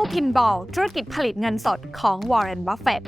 ตู้พินบอลธุรกิจผลิตเงินสดของวอร์เรนบัฟเฟต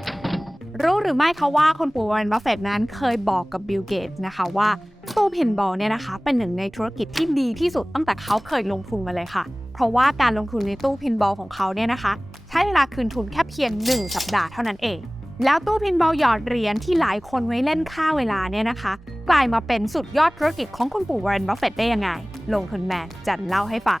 รู้หรือไม่คะว่าคุณปู่วอร์เรนบัฟเฟตนั้นเคยบอกกับบิลเกตนะคะว่าตู้พินบอลเนี่ยนะคะ เป็นหนึ่งในธุรกิจที่ดีที่สุดตั้งแต่เขาเคยลงทุนมาเลยค่ะ เพราะว่าการลงทุนในตู้พินบอลของเขาเนี่ยนะคะ ใช้เวลาคืนทุนแค่เพียง 1 สัปดาห์เท่านั้นเองแล้วตู้พินบอลหยอดเหรียญที่หลายคนไว้เล่นค่าเวลาเนี่ยนะคะ กลายมาเป็นสุดยอดธุรกิจของคุณปู่วอร์เรนบัฟเฟตได้ยังไง ลงทุนแมนจะเล่าให้ฟัง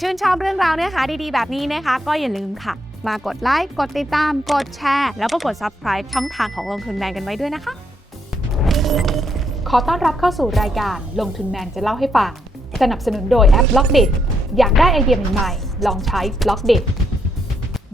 ชื่นชอบเรื่องราวเนื้อหาดีๆ แบบนี้นะคะ ก็อย่าลืมค่ะ มากดไลค์ กดติดตาม กดแชร์ แล้วก็กด subscribe ช่องทางของลงทุนแมนกันไว้ด้วยนะคะ ขอต้อนรับเข้าสู่รายการลงทุนแมนจะเล่าให้ฟัง สนับสนุนโดยแอป b ล็อกเด็อยากได้ไอเดียใหม่ๆ ลองใช้ b ล็อกเด็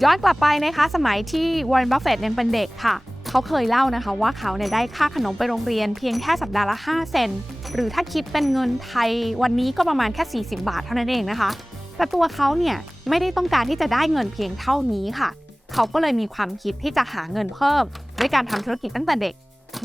ย้อนกลับไปนะคะ สมัยที่วอร์เรนบัฟเฟตยังเป็นเด็กค่ะ เขาเคยเล่านะคะว่าเขาเนี่ยได้ค่าขนมไปโรงเรียนเพียงแค่สัปดาห์ละ 5 เซนต์หรือถ้าคิดเป็นเงินไทยวันนี้ก็ประมาณแค่ 40 บาทเท่านั้นเองนะคะ แต่ตัวเขาเนี่ยไม่ได้ต้องการที่จะได้เงินเพียงเท่านี้ค่ะ เขาก็เลยมีความคิดที่จะหาเงินเพิ่ม ด้วยการทำธุรกิจตั้งแต่เด็ก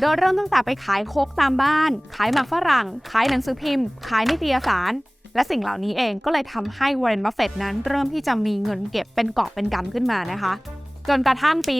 โดยเริ่มตั้งแต่ไปขายโคกตามบ้าน ขายหมากฝรั่ง ขายหนังสือพิมพ์ ขายนิตยสาร และสิ่งเหล่านี้เองก็เลยทำให้วอร์เรนบัฟเฟตนั้น เริ่มที่จะมีเงินเก็บเป็นกอบเป็นกำขึ้นมานะคะ จนกระทั่งปี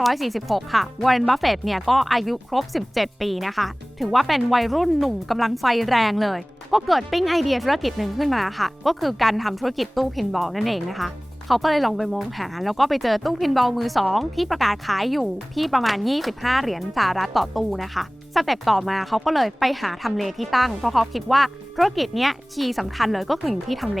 1946 ค่ะวอร์เรนบัฟเฟตเนี่ยก็อายุครบ 17 ปีนะคะ ถือว่าเป็นวัยรุ่นหนุ่มกำลังไฟแรงเลย ก็เกิดปิ้งไอเดียธุรกิจหนึ่งขึ้นมาค่ะ ก็คือการทำธุรกิจตู้พินบอลนั่นเองนะคะ เขาก็เลยลองไปมองหา แล้วก็ไปเจอตู้พินบอลมือ 2 ที่ประกาศขายอยู่ที่ประมาณ 25 เหรียญสหรัฐต่อตู้นะคะสเต็ปต่อมาเขาก็เลยไปหาทำเลที่ตั้ง เพราะเขาคิดว่าธุรกิจนี้คีย์สำคัญเลยก็คืออยู่ที่ทำเล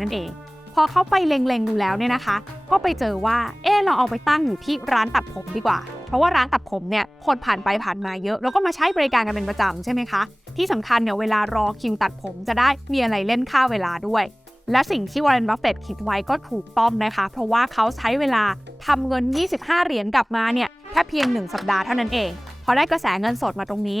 นั่นเอง พอเข้าไปเล็งๆดูแล้วเนี่ยนะคะ ก็ไปเจอว่าเออเราเอาไปตั้งอยู่ที่ร้านตัดผมดีกว่า เพราะว่าร้านตัดผมเนี่ยคนผ่านไปผ่านมาเยอะ แล้วก็มาใช้บริการกันเป็นประจำใช่ไหมคะ ที่สำคัญเนี่ยเวลารอคิวตัดผมจะได้มีอะไรเล่นค่าเวลาด้วยและสิ่งที่วอร์เรนบัฟเฟตคิดไว้ก็ถูกต้องนะคะ เพราะว่าเขาใช้เวลาทำเงิน 25 เหรียญกลับมาเนี่ย แค่เพียง 1 สัปดาห์เท่านั้นเอง พอได้กระแสเงินสดมาตรงนี้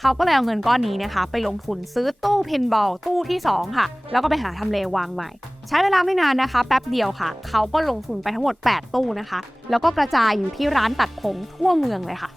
เขาก็เลยเอาเงินก้อนนี้นะคะ ไปลงทุนซื้อตู้พินบอลตู้ที่ 2 ค่ะ แล้วก็ไปหาทำเลวางใหม่ ใช้เวลาไม่นานนะคะ แป๊บเดียวค่ะ เขาก็ลงทุนไปทั้งหมด 8 ตู้นะคะ แล้วก็กระจายอยู่ที่ร้านตัดผมทั่วเมืองเลยค่ะ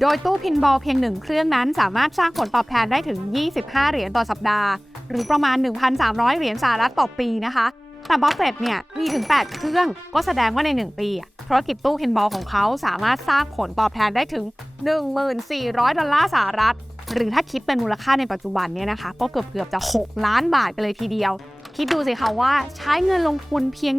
โดยตู้พินบอลเพียงหนึ่งเครื่องนั้นสามารถสร้างผลตอบแทนได้ถึง 25 เหรียญต่อสัปดาห์ หรือประมาณ 1,300 เหรียญสหรัฐต่อปีนะคะ แต่บัฟเฟตเนี่ยมีถึง 8 เครื่อง ก็แสดงว่าใน 1 ปีธุรกิจตู้พินบอลของเขาสามารถสร้างผลตอบแทนได้ถึง 1,400 ดอลลาร์สหรัฐ หรือถ้าคิดเป็นมูลค่าในปัจจุบันเนี่ยนะคะ ก็เกือบเกือบๆจะ 6 ล้านบาทกันเลยทีเดียว คิดดูสิคะว่าใช้เงินลงทุนเพียง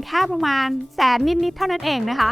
แค่ประมาณแสนนิดๆเท่านั้นเองนะคะ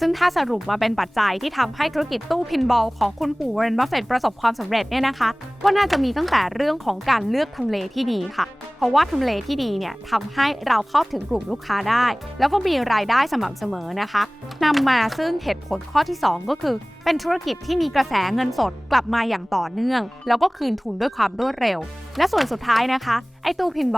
ซึ่งถ้าสรุปมาเป็นปัจจัยที่ทำให้ธุรกิจตู้พินบอลของคุณปู่วอร์เรนบัฟเฟตประสบความสำเร็จเนี่ยนะคะ ก็น่าจะมีตั้งแต่เรื่องของการเลือกทำเลที่ดีค่ะ เพราะว่าทำเลที่ดีเนี่ยทำให้เราเข้าถึงกลุ่มลูกค้าได้ แล้วก็มีรายได้สม่ำเสมอนะคะนำมาซึ่งเหตุผลข้อที่ 2 ก็คือ เป็นธุรกิจที่มีกระแสเงินสดกลับมาอย่างต่อเนื่อง แล้วก็คืนทุนด้วยความรวดเร็ว และส่วนสุดท้ายนะคะ ไอ้ตู้พินบ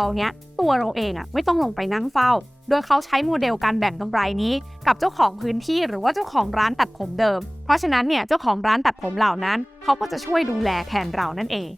อลเนี้ยตัวเราเองอะไม่ต้องลงไปนั่งเฝ้า โดยเขาใช้โมเดลการแบ่งกำไรนี้ กับเจ้าของพื้นที่หรือว่าเจ้าของร้านตัดผมเดิม เพราะฉะนั้นเนี่ยเจ้าของร้านตัดผมเหล่านั้น เขาก็จะช่วยดูแลแทนเรานั่นเอง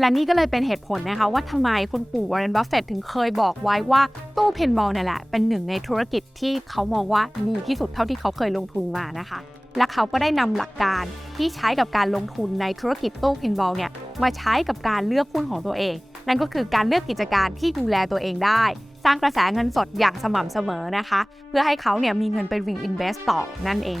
และนี่ก็เลยเป็นเหตุผลนะคะว่าทำไมคุณปู่วอร์เรนบัฟเฟตถึงเคยบอกไว้ว่าตู้เพนบอลเนี่ยแหละเป็นหนึ่งในธุรกิจที่เขามองว่าดีที่สุดเท่าที่เขาเคยลงทุนมานะคะและเขาก็ได้นำหลักการที่ใช้กับการลงทุนในธุรกิจตู้พินบอลเนี่ยมาใช้กับการเลือกหุ้นของตัวเอง นั่นก็คือการเลือกกิจการที่ดูแลตัวเองได้ สร้างกระแสเงินสดอย่างสม่ำเสมอนะคะ เพื่อให้เขาเนี่ยมีเงินไป reinvest ต่อนั่นเอง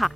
ค่ะ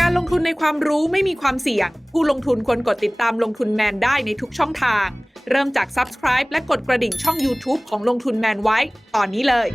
การลงทุนในความรู้ไม่มีความเสี่ยง ผู้ลงทุนควรกดติดตามลงทุนแมนได้ในทุกช่องทาง เริ่มจาก Subscribe และกดกระดิ่งช่อง YouTube ของลงทุนแมนไว้ ตอนนี้เลย